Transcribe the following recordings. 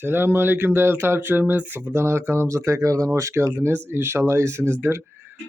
Selamünaleyküm değerli takipçilerimiz. Sıfırdan kanalımıza tekrardan hoş geldiniz. İnşallah iyisinizdir.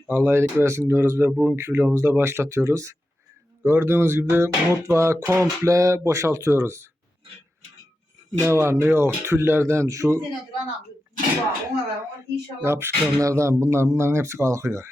Allah iyilik versin diyoruz ve bugünkü videomuzda başlatıyoruz. Gördüğünüz gibi mutfağı komple boşaltıyoruz. Ne var ne yok tüllerden şu yapışkanlardan bunlar bunların hepsi kalkıyor.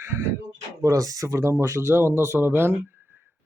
Burası sıfırdan boşalacak. Ondan sonra ben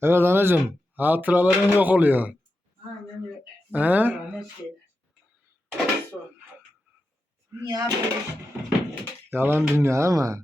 evet anacığım hatıraların yok oluyor. Aynen öyle. He? Dünya böyle işte. Yalan dünya ama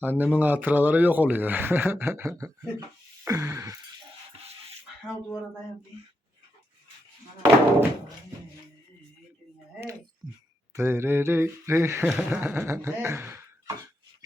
annemin hatıraları yok oluyor. Ha duvara dayanmayayım. Tererere.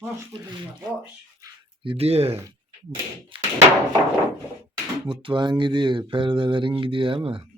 Boş bu dünya, boş. gidiyor. Mutfağın gidiyor, perdelerin gidiyor ama.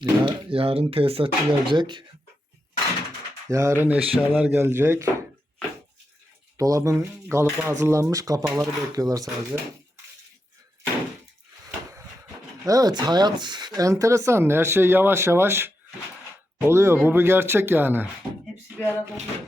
Ya, yarın tesisatçı gelecek. Yarın eşyalar gelecek. Dolabın kalıbı hazırlanmış, kapakları bekliyorlar sadece. Evet, hayat enteresan. Her şey yavaş yavaş oluyor. Bu bir gerçek yani. Hepsi bir arada oluyor.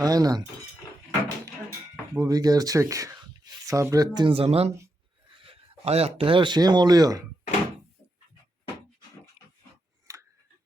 Aynen. Bu bir gerçek. Sabrettiğin zaman hayatta her şeyin oluyor. Bir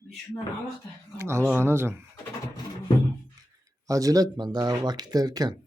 Allah anacığım. Acele etme daha vakit erken.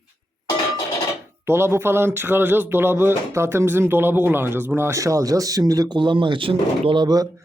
Dolabı falan çıkaracağız. Dolabı zaten bizim dolabı kullanacağız. Bunu aşağı alacağız. Şimdilik kullanmak için dolabı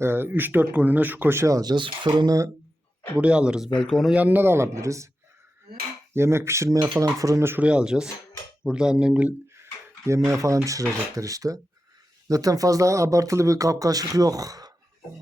e, 3-4 gününe şu koşuya alacağız. Fırını buraya alırız. Belki onun yanına da alabiliriz. Yemek pişirmeye falan fırını şuraya alacağız. Burada annem yemeğe falan pişirecekler işte. Zaten fazla abartılı bir kapkaçlık yok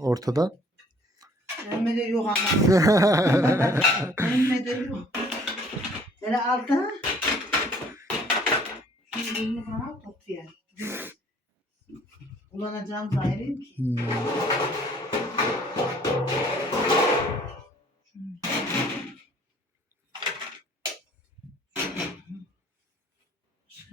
ortada. Elime de yok ama. Elime de yok. Hele alta. Şimdi elini falan topluyor. Kullanacağım zahiriyim ki. Hmm.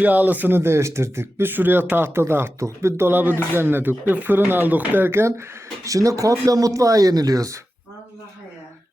Bir halısını değiştirdik. Bir şuraya tahta taktık. Bir dolabı düzenledik. Bir fırın aldık derken şimdi komple mutfağı yeniliyoruz. Vallahi ya.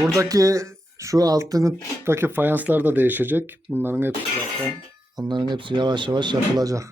Buradaki şu altındaki fayanslar da değişecek. Bunların hepsi zaten onların hepsi yavaş yavaş yapılacak.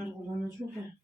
Bunları kullanacak ya.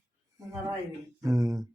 Bunları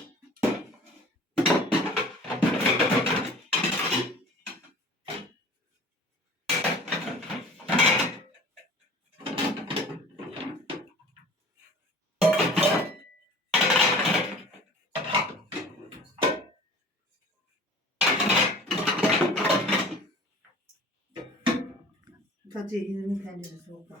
Sadece elimin tenceresi o bak.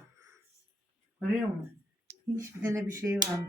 Görüyor musun? Hiçbir tane bir şey var mı?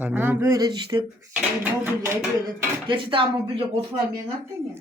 Annem, Anam böyle işte şey, mobilyayı böyle. Gerçi daha mobilya koltuk vermeyen attın ya.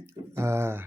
ha,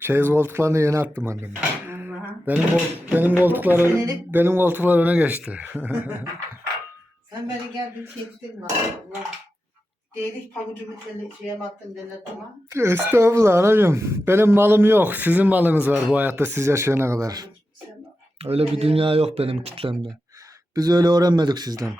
çeyiz koltuklarını yeni attım anneme. Allah'a. Benim benim koltuklar Senelik- benim koltuklar öne geçti. Sen beni geldin çektin mi? Allah. Değdik pabucumu şeye baktım derler ama. Estağfurullah anacığım. Benim malım yok. Sizin malınız var bu hayatta siz yaşayana kadar. Öyle bir dünya yok benim kitlemde. Biz öyle öğrenmedik sizden.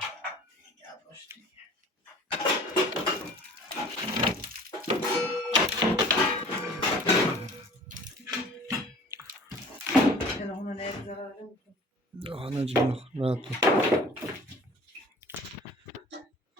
Yok. Anacığım yok. Rahat ol.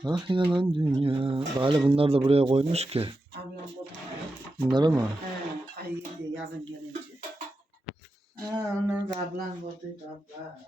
Ah yalan dünya. Bari bunlar da buraya koymuş ki. Ablam bu. Bunları mı? He, ay yazın gelince. Ha, onları da ablam buradaydı abla.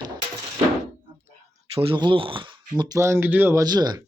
Abla. Çocukluk mutfağın gidiyor bacı.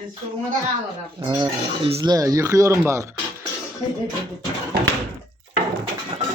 E, sonra da ağlar abla. Ha, izle. Yıkıyorum bak.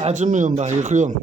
Acımıyorum bak. Yıkıyorum.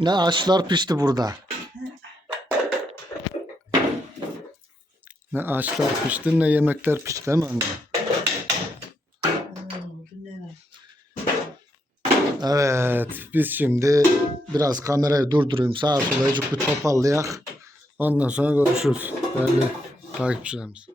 Ne ağaçlar pişti burada. Ne ağaçlar pişti ne yemekler pişti değil mi anne? Evet biz şimdi biraz kamerayı durdurayım sağa sola bir toparlayak. Ondan sonra görüşürüz. Değerli takipçilerimiz.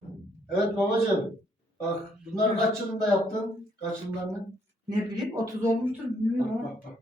Evet babacığım. Bak bunları kaç yılında yaptın? Kaç yılında Ne bileyim 30 olmuştur bilmiyorum. Bak bak.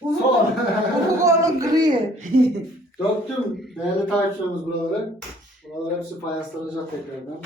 Ufuk Son. Ufuk oğlum gri. Döktüm değerli takipçilerimiz buraları. Buralar hepsi fayanslanacak tekrardan.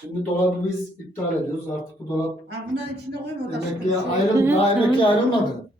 Şimdi dolabı biz iptal ediyoruz. Artık bu dolap Ha bunların içine koyma. o da emekliye ayrıl, daha emekliye ayrılmadı.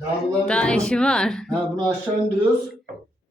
Daha, bunların Daha bunu- işi var. Ha, bunu aşağı indiriyoruz.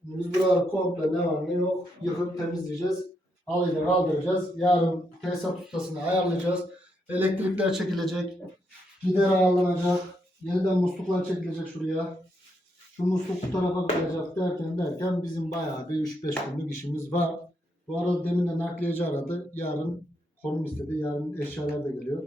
Biz buraları komple ne var ne yok yıkıp temizleyeceğiz. Halıyla kaldıracağız. Yarın tesisat ustasını ayarlayacağız. Elektrikler çekilecek. Gider ayarlanacak. Yeniden musluklar çekilecek şuraya. Şu musluk bu tarafa kalacak derken derken bizim bayağı bir 3-5 günlük işimiz var. Bu arada demin de nakliyeci aradı. Yarın konum istedi. Yarın eşyalar da geliyor.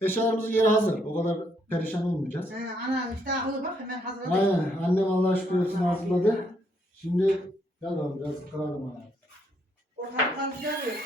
Eşyalarımızın yeri hazır. O kadar perişan olmayacağız. Ha, ana işte akıllı bak hemen hazırladı. Aynen. Annem Allah şükür hepsini hazırladı. Şimdi gel bakalım biraz kıralım ayağı. Ortalıktan güzel yok.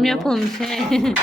Sağlam yapılmış. he.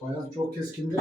Fayans çok keskindi.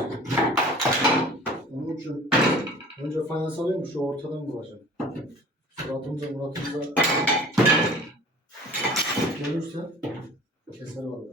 Onun için önce fayans alayım şu ortadan vuracağım. Suratımıza muratımıza gelirse keser vallahi.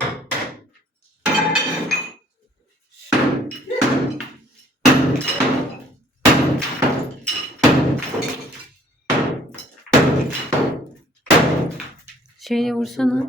Şöyle vursana.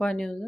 Balyozu.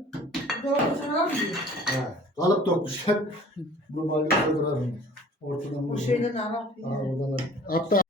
He, kalıp dokmuşlar. Bunu balyozda kırarım. Ortadan Bu şeyden Arap Ha, oradan. Hatta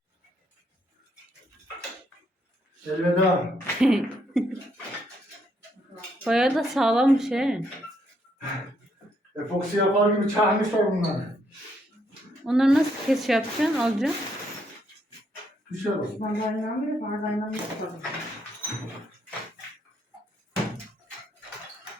Elveda. Bayağı da sağlammış he. Epoksi yapar gibi çağırmışlar bunlar. Onları nasıl kes yapacaksın? Alacaksın. Düşer o. Bardağıyla mı? Bardağıyla mı yapalım?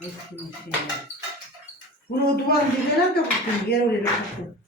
Eski bir şey. Bunu o duvarın dibine döktüm. Gel oraya döktüm.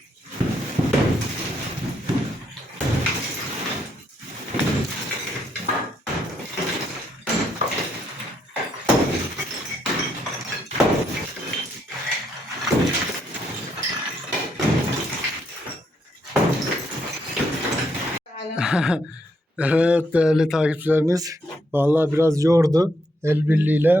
Evet değerli takipçilerimiz. Vallahi biraz yordu. El birliğiyle.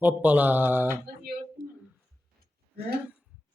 Hoppala.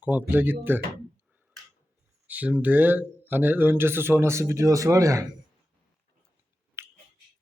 Komple gitti. Şimdi hani öncesi sonrası videosu var ya.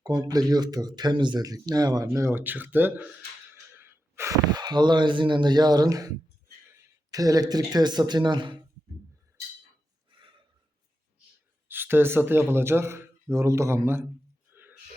Komple yıktık, temizledik. Ne var ne yok çıktı. Allah'ın izniyle de yarın te- elektrik tesisatıyla su tesisatı yapılacak. Yorulduk ama.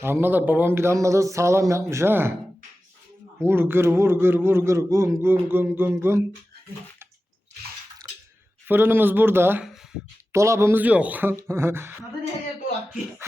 Amma da babam bir amma da sağlam yapmış ha. Vur gır vur gır vur gır gum gum gum gum gum. Fırınımız burada. Dolabımız yok.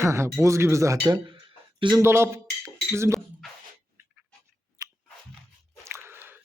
Buz gibi zaten. Bizim dolap bizim do-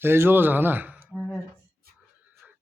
Heyecan olacak ana. Evet.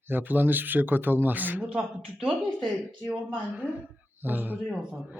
Yapılan hiçbir şey kötü olmaz. Yani mutfak diyor ki işte şey olmayınca boş Evet. duruyor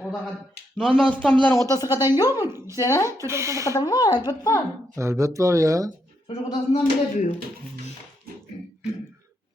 o da normal İstanbul'ların odası kadar yok mu? Sen çocuk odası kadar var, elbet var. Elbet var ya. Çocuk odasından bile büyük.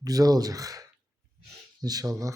Güzel olacak. İnşallah.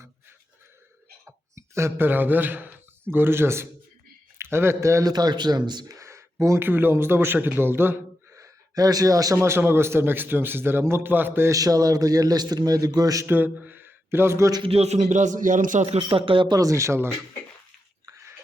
Hep beraber göreceğiz. Evet değerli takipçilerimiz. Bugünkü vlogumuz da bu şekilde oldu. Her şeyi aşama aşama göstermek istiyorum sizlere. Mutfakta, eşyalarda, yerleştirmeydi, göçtü. Biraz göç videosunu biraz yarım saat 40 dakika yaparız inşallah.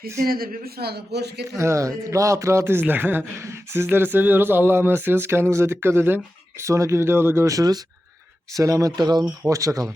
Bir sene de bir bir sandık getir. Evet, rahat rahat izle. Sizleri seviyoruz. Allah'a emanetsiniz. Kendinize dikkat edin. Bir sonraki videoda görüşürüz. Selametle kalın. Hoşça kalın.